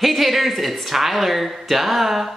Hey Taters, it's Tyler, duh.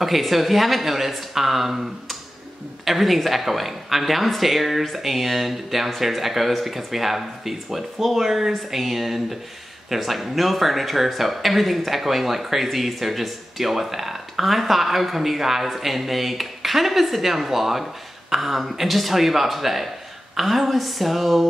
Okay, so if you haven't noticed, um, everything's echoing. I'm downstairs and downstairs echoes because we have these wood floors and there's like no furniture, so everything's echoing like crazy, so just deal with that. I thought I would come to you guys and make kind of a sit down vlog um, and just tell you about today. I was so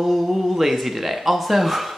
lazy today. Also,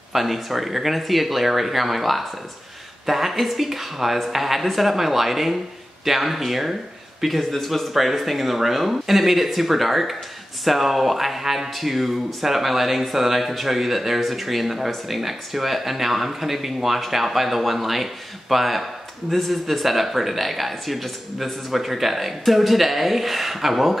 funny story, you're gonna see a glare right here on my glasses. That is because I had to set up my lighting down here because this was the brightest thing in the room and it made it super dark. So I had to set up my lighting so that I could show you that there's a tree and that I was sitting next to it. And now I'm kind of being washed out by the one light, but this is the setup for today, guys. You're just, this is what you're getting. So today I woke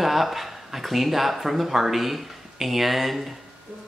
up, I cleaned up from the party and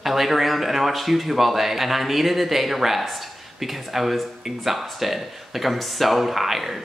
I laid around and I watched YouTube all day and I needed a day to rest because I was exhausted. Like I'm so tired.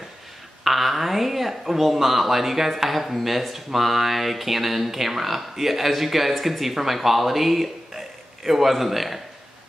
I will not lie to you guys, I have missed my Canon camera. As you guys can see from my quality, it wasn't there.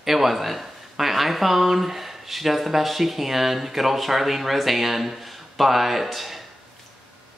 It wasn't. My iPhone, she does the best she can, good old Charlene Roseanne, but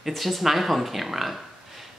it's just an iPhone camera.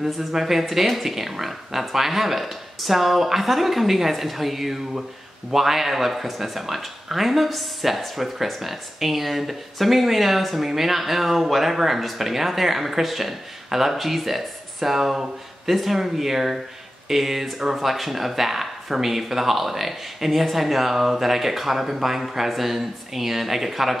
And this is my fancy dancy camera. That's why I have it. So I thought I would come to you guys and tell you why I love Christmas so much. I'm obsessed with Christmas and some of you may know, some of you may not know, whatever, I'm just putting it out there. I'm a Christian. I love Jesus. So this time of year is a reflection of that for me for the holiday. And yes, I know that I get caught up in buying presents and I get caught up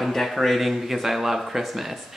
in decorating because I love Christmas.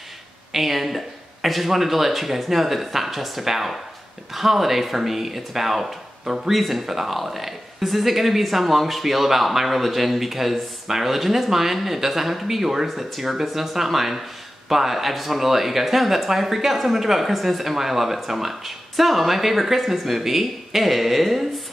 And I just wanted to let you guys know that it's not just about the holiday for me, it's about the reason for the holiday. This isn't gonna be some long spiel about my religion because my religion is mine. It doesn't have to be yours. It's your business, not mine. But I just wanted to let you guys know that's why I freak out so much about Christmas and why I love it so much. So my favorite Christmas movie is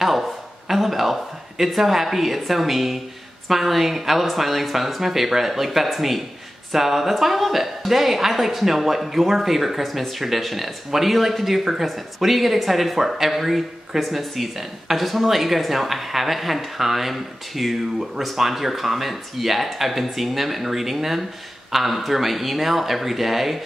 Elf. I love Elf. It's so happy, it's so me. Smiling, I love smiling, smiling's my favorite. Like that's me. So that's why I love it. Today, I'd like to know what your favorite Christmas tradition is. What do you like to do for Christmas? What do you get excited for every Christmas season? I just wanna let you guys know I haven't had time to respond to your comments yet. I've been seeing them and reading them um, through my email every day,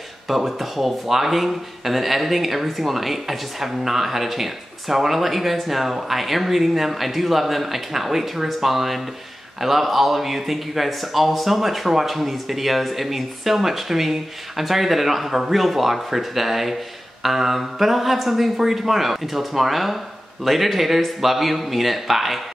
but with the whole vlogging and then editing every single night, I just have not had a chance. So I wanna let you guys know I am reading them, I do love them, I cannot wait to respond. I love all of you. Thank you guys all so much for watching these videos. It means so much to me. I'm sorry that I don't have a real vlog for today, um, but I'll have something for you tomorrow. Until tomorrow, later taters, love you, mean it, bye.